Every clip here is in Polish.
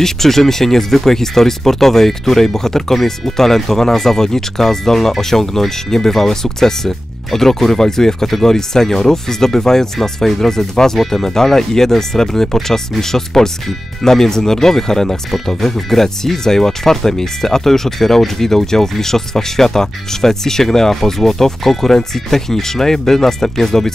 Dziś przyjrzymy się niezwykłej historii sportowej, której bohaterką jest utalentowana zawodniczka zdolna osiągnąć niebywałe sukcesy. Od roku rywalizuje w kategorii seniorów, zdobywając na swojej drodze dwa złote medale i jeden srebrny podczas Mistrzostw Polski. Na międzynarodowych arenach sportowych w Grecji zajęła czwarte miejsce, a to już otwierało drzwi do udziału w Mistrzostwach Świata. W Szwecji sięgnęła po złoto w konkurencji technicznej, by następnie zdobyć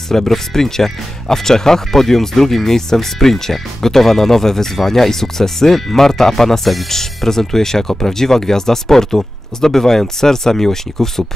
srebro w sprincie, a w Czechach podium z drugim miejscem w sprincie. Gotowa na nowe wyzwania i sukcesy, Marta Apanasewicz prezentuje się jako prawdziwa gwiazda sportu, zdobywając serca miłośników SUP.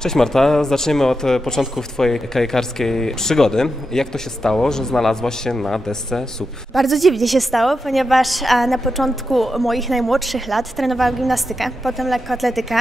Cześć Marta, zaczniemy od e, początków Twojej kajakarskiej przygody. Jak to się stało, że znalazłaś się na desce SUP? Bardzo dziwnie się stało, ponieważ na początku moich najmłodszych lat trenowałam gimnastykę, potem lekkoatletykę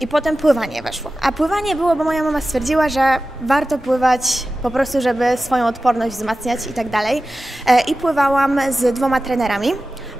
i potem pływanie weszło. A pływanie było, bo moja mama stwierdziła, że warto pływać po prostu, żeby swoją odporność wzmacniać i tak dalej. E, I pływałam z dwoma trenerami.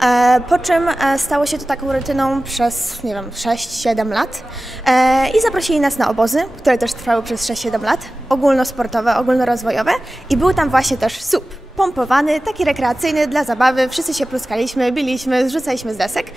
E, po czym e, stało się to taką rutyną przez, nie wiem, 6-7 lat. E, i zaprosili nas na obozy, które też trwały przez 6-7 lat, ogólnosportowe, ogólnorozwojowe. I był tam właśnie też SUP, pompowany, taki rekreacyjny dla zabawy, wszyscy się pluskaliśmy, biliśmy, zrzucaliśmy z desek,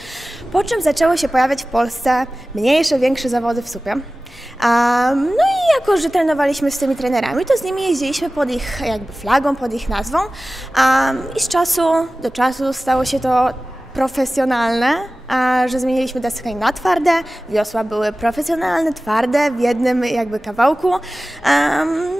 po czym zaczęły się pojawiać w Polsce mniejsze, większe zawody w supie. Um, no i jako, że trenowaliśmy z tymi trenerami, to z nimi jeździliśmy pod ich jakby flagą, pod ich nazwą um, i z czasu do czasu stało się to profesjonalne, a że zmieniliśmy deskę na twarde, wiosła były profesjonalne, twarde w jednym jakby kawałku. Um,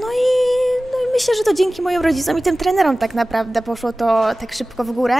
myślę, że to dzięki moim rodzicom i tym trenerom tak naprawdę poszło to tak szybko w górę.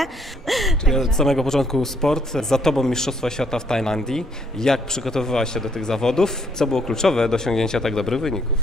Czyli od samego początku sport, za Tobą Mistrzostwa Świata w Tajlandii. Jak przygotowywałaś się do tych zawodów? Co było kluczowe do osiągnięcia tak dobrych wyników?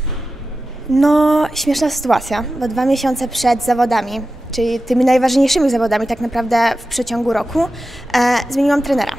No, śmieszna sytuacja, bo dwa miesiące przed zawodami, czyli tymi najważniejszymi zawodami tak naprawdę w przeciągu roku, e, zmieniłam trenera.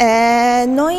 E, no i,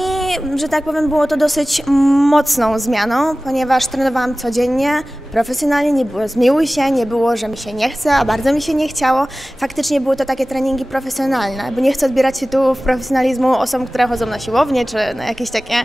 że tak powiem, było to dosyć mocną zmianą, ponieważ trenowałam codziennie, profesjonalnie, nie było zmiłuj się, nie było, że mi się nie chce, a bardzo mi się nie chciało. Faktycznie były to takie treningi profesjonalne, bo nie chcę odbierać tytułów profesjonalizmu osobom, które chodzą na siłownię, czy na jakieś takie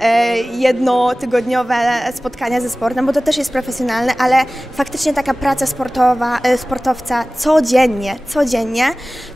e, jednotygodniowe spotkania ze sportem, bo to też jest profesjonalne, ale faktycznie taka praca sportowa, e, sportowca codziennie, codziennie,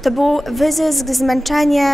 to był wyzysk, zmęczenie,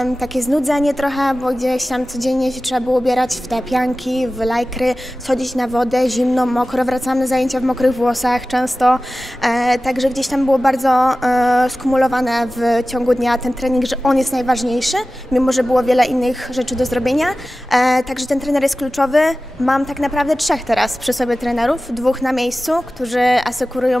takie znudzenie trochę, bo gdzieś tam codziennie się trzeba było ubierać w te pianki, w lajkry, schodzić na wodę, zimno, mokro, wracamy zajęcia w mokrych włosach często, e, także gdzieś tam było bardzo e, skumulowane w ciągu dnia ten trening, że on jest najważniejszy, mimo że było wiele innych rzeczy do zrobienia, e, także ten trener jest kluczowy. Mam tak naprawdę trzech teraz przy sobie trenerów, dwóch na miejscu, którzy asekurują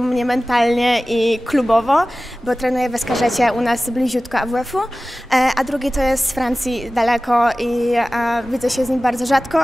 mnie mentalnie i klubowo, bo trenuję w Eskarżecie u nas bliziutko AWF-u, e, a drugi to jest Francji daleko i e, widzę się z nim bardzo rzadko.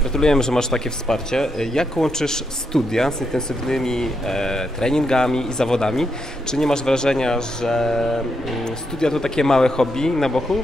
Gratulujemy, że masz takie wsparcie. Jak łączysz studia z intensywnymi e, treningami i zawodami? Czy nie masz wrażenia, że mm, studia to takie małe hobby na boku?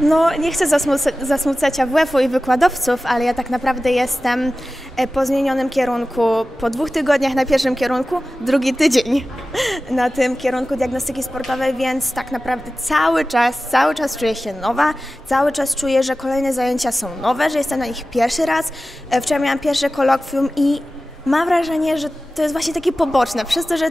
No, nie chcę zasmucać, zasmucać AWF-u i wykładowców, ale ja tak naprawdę jestem e, po zmienionym kierunku, po dwóch tygodniach na pierwszym kierunku, drugi tydzień na tym kierunku diagnostyki sportowej, więc tak naprawdę cały czas, cały czas czuję się nowa, cały czas czuję, że kolejne zajęcia są nowe, że jestem na nich pierwszy raz. E, Wczoraj miałam pierwsze kolokwium i mam wrażenie, że to jest właśnie takie poboczne. Przez to, że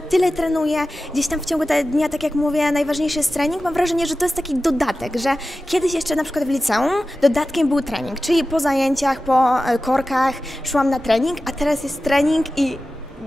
tyle trenuję, gdzieś tam w ciągu dnia, tak jak mówię, najważniejszy jest trening, mam wrażenie, że to jest taki dodatek, że kiedyś jeszcze na przykład w liceum dodatkiem był trening, czyli po zajęciach, po e, korkach szłam na trening, a teraz jest trening i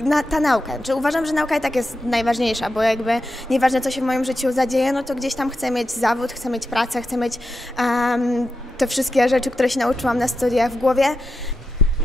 na, ta nauka. Czy uważam, że nauka i tak jest najważniejsza, bo jakby nieważne co się w moim życiu zadzieje, no to gdzieś tam chcę mieć zawód, chcę mieć pracę, chcę mieć um, te wszystkie rzeczy, które się nauczyłam na studiach w głowie.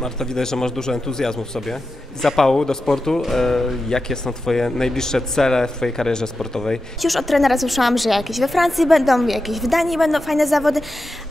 Marta, widać, że masz dużo entuzjazmu w sobie zapału do sportu. E, jakie są Twoje najbliższe cele w Twojej karierze sportowej? Już od trenera słyszałam, że jakieś we Francji będą, jakieś w Danii będą fajne zawody,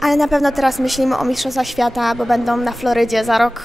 ale na pewno teraz myślimy o Mistrzostwach Świata, bo będą na Florydzie za rok.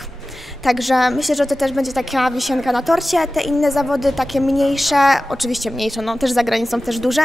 Także myślę, że to też będzie taka wisienka na torcie. Te inne zawody, takie mniejsze, oczywiście mniejsze, no też za granicą też duże,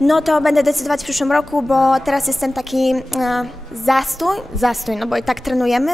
no to będę decydować w przyszłym roku, bo teraz jest ten taki e, zastój, zastój, no bo i tak trenujemy.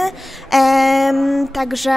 Em, także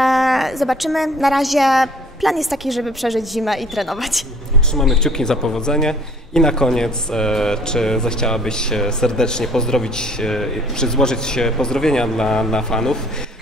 zobaczymy. Na razie plan jest taki, żeby przeżyć zimę i trenować. Trzymamy kciuki za powodzenie. I na koniec, e, czy zechciałabyś e, serdecznie pozdrowić, e, czy złożyć e, pozdrowienia dla, dla fanów?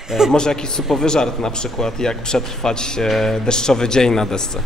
E, może jakiś supowy żart na przykład, jak przetrwać e, deszczowy dzień na desce?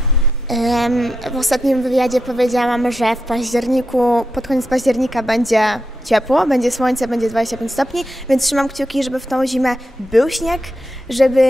W ostatnim wywiadzie powiedziałam, że w październiku, pod koniec października będzie ciepło, będzie słońce, będzie 25 stopni, więc trzymam kciuki, żeby w tą zimę był śnieg, żeby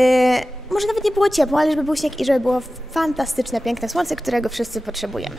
może nawet nie było ciepło, ale żeby był śnieg i żeby było fantastyczne, piękne słońce, którego wszyscy potrzebujemy.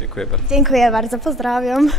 Dziękuję bardzo. Dziękuję bardzo, pozdrawiam.